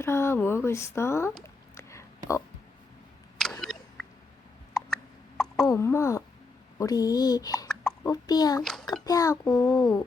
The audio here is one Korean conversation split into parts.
얘들아, 뭐 하고 있어? 어, 어, 엄마, 우리 뽀삐랑 카페하고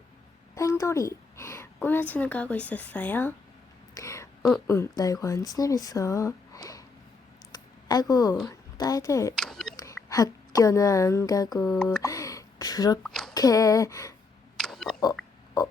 팽돌이 꾸며주는 거 하고 있었어요? 응, 응, 나 이거 안 재밌어. 아이고, 딸들, 학교는 안 가고, 그렇게, 어, 어, 어.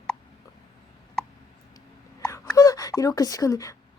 어머나, 이렇게 시간을,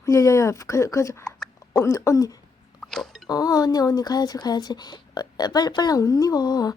야야야 가, 가자. 언니 언니. 어, 어 언니 언니 가야지 가야지. 어, 야, 빨리 빨리 옷 입어.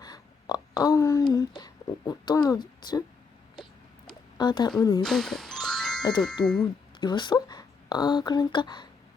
어, 어, 음, 어, 어떤 옷이지? 아나 오늘 이거 입어 야너너 옷 입었어? 아 그러니까.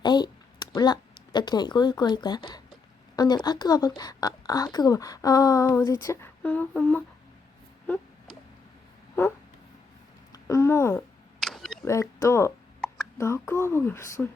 에이 몰라. 나 그냥 이거 입고 갈 거야. 언니 학교 가봐. 아, 아 학교 가봐. 아 어디지? 어, 엄마. 응? 어? 엄마. 왜 또 나 학교 가방이 없어.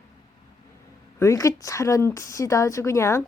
왜 이렇게 잘한 짓이다 아주 그냥.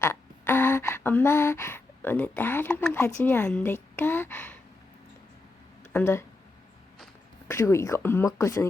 아, 아, 엄마 오늘 나 하루만 봐주면 안 될까? 안 돼. 그리고 이거 엄마 거잖아.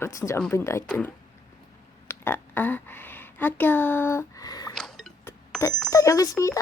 어, 진짜 안 보인다 했더니. 아, 아, 학교 다, 다녀오겠습니다.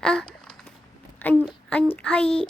아, 아니, 아니, 하이,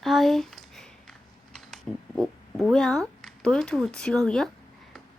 하이. 뭐, 뭐야? 너 유튜브 지각이야?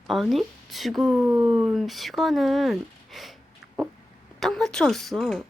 아니, 지금 시간은, 어? 딱 맞춰왔어.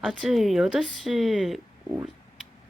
아직 8시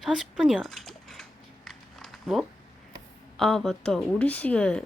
40분이야. 뭐? 아, 맞다. 우리 시계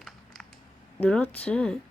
늘었지.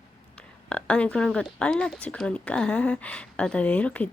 아, 아니, 그러니까 빨랐지, 그러니까. 아, 나 왜 이렇게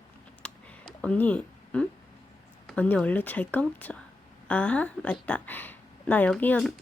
언니, 응? 언니 원래 잘 까먹죠? 아하, 맞다. 나 여기였지?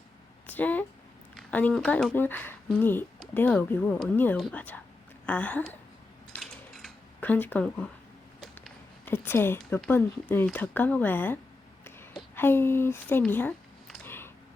아닌가? 여기는 언니, 내가 여기고 언니가 여기 맞아. 아하. 그런지 까먹어. 대체 몇 번을 더 까먹어야 할 셈이야?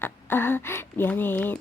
아, 아, 미안해.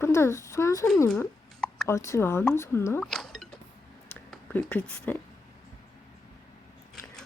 근데 선생님은 아직 안 오셨나? 그, 글쎄.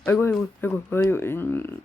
아이고, 아이고, 아이고, 아이고, 음.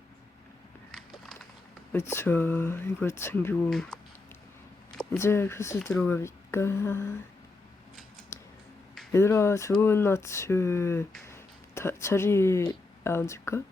자, 이거 챙기고, 이제 교실 들어가니까. 얘들아, 좋은 아침. 다, 자리 앉을까?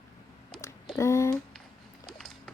네.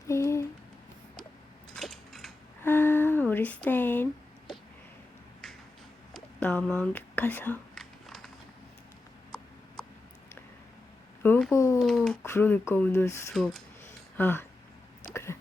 네. 아, 우리 쌤. 너무 완벽하셔. 여보 그러니까 오늘 수업 아 그래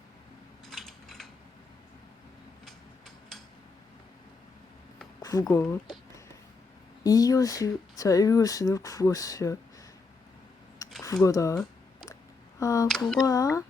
국어 2교시 자 1교시는 국어시야 국어다 아 국어야?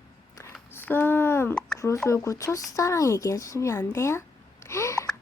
쌤 그러시고 첫사랑 얘기해주시면 안 돼요?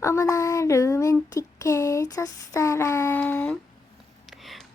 어머나 로맨틱해 첫사랑.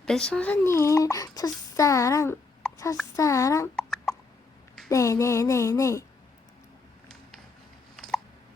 네 선생님 첫사랑 첫사랑. 네네네네.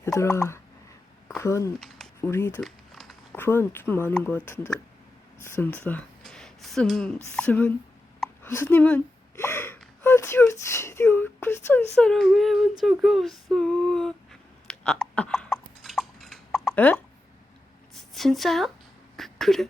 얘들아 그건 우리도 그건 좀 아닌 것 같은데. 쌤들아 쌤 쌤은 선생님은 어찌니 없고 첫사랑을 해본 적이 없어. 아, 아. 에? 지- 진짜요? 그, 그래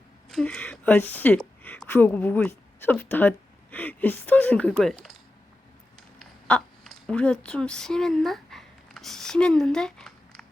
아씨 그러고 뭐고 다 선생 그거야 아 우리가 좀 심했나? 심했는데?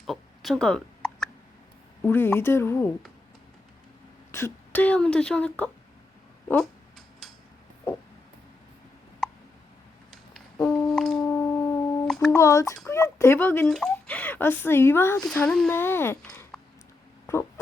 어 잠깐 우리 이대로 주퇴하면 되지 않을까? 어? 어? 어 그거 아주 그냥 대박인데? 아싸 이만하게 잘했네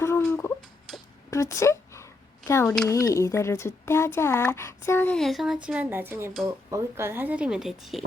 그, 그런 거 그렇지? 그냥 우리 이대로 주퇴하자. 쌤한테 죄송하지만 나중에 뭐 먹을 거 사드리면 되지.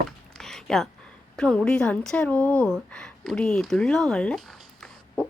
야, 그럼 우리 단체로 우리 놀러 갈래? 어?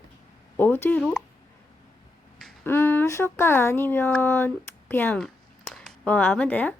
어디로? 음, 술간 아니면 그냥 뭐 아무 데나?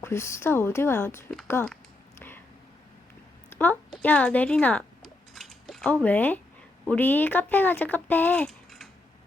글쎄 어디 가야 좋을까? 어? 야 내리나 어 왜? 우리 카페 가자 카페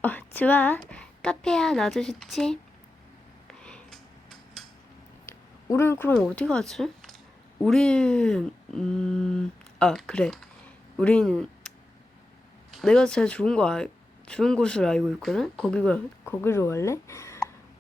어 좋아 카페야 나도 좋지? 우린 그럼 어디 가지? 우린 음 아 그래. 우린 내가 제일 좋은 거 알, 좋은 곳을 알고 있거든? 거기가 거기로 갈래?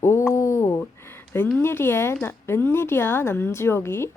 오 웬일이야? 나 웬일이야? 남주혁이?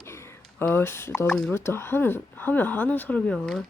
아씨 나도 때 하는 하면 하는 사람이야.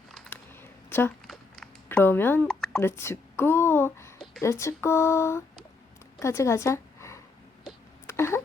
자 그러면 렛츠고 렛츠고 가자 가자 아하.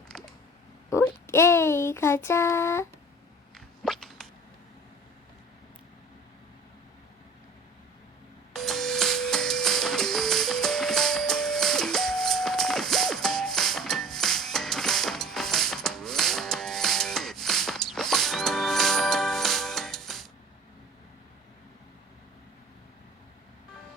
오케이 가자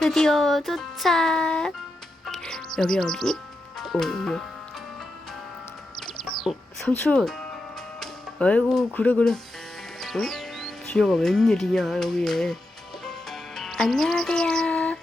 드디어 도착 여기 여기. 오 여기 어 삼촌. 아이고 그래 그래. 응? 준혁아 웬일이냐 여기에. 안녕하세요.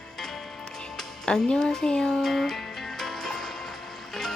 안녕하세요.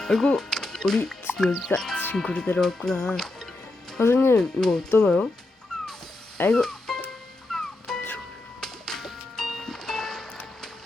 아이고 우리 준혁이가 친구를 데려왔구나. 선생님 이거 어떠나요? 아이고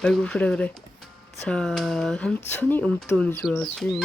아이고 그래 그래. 자 삼촌이 용돈을 줘야지.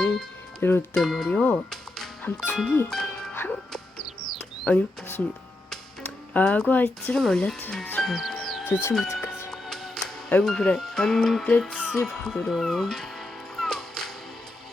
이럴 때 말이요. 삼촌이 한 아니요 됐습니다. 라고 할 줄은 몰랐죠 삼촌 제 친구들까지. 아이고 그래. 한 대치 받으러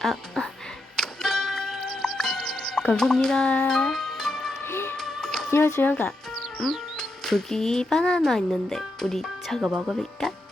아, 아. 감사합니다. 이거 주영아 응? 저기 바나나 있는데 우리 저거 먹어볼까?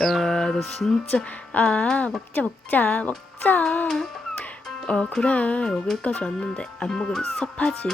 야, 너 진짜 아 먹자 먹자 먹자. 어 그래 여기까지 왔는데 안 먹으면 섭하지.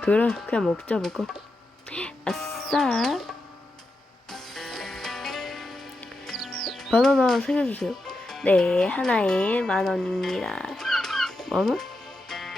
그래 그냥 먹자 먹어. 아싸. 바나나 세개 주세요. 네 하나에 만 원입니다. 만 원?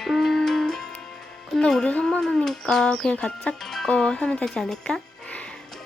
음 근데 우리 3만 원이니까 그냥 가짜 거 사면 되지 않을까?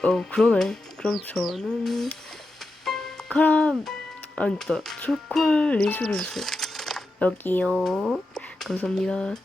어 그러네. 그럼 저는 그럼 아니다 초콜릿으로 주세요. 여기요. 감사합니다.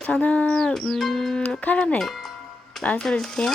저는 음 카라멜 맛으로 주세요.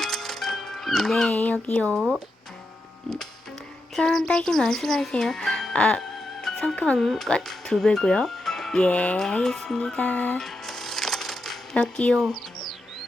네 여기요. 음, 저는 딸기 맛으로 하세요. 아 상큼한 것 두 배고요. 예 알겠습니다. 여기요.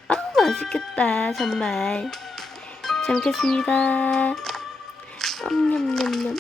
아 맛있겠다 정말. 잘 먹겠습니다. 냠냠냠냠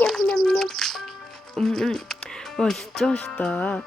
냠냠냠. 음, 음. 와, 진짜 맛있다.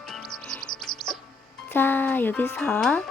자, 여기서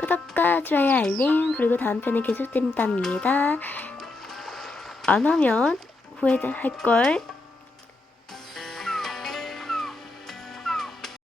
구독과 좋아요, 알림, 그리고 다음 편에 계속된답니다. 안 하면 후회할 걸.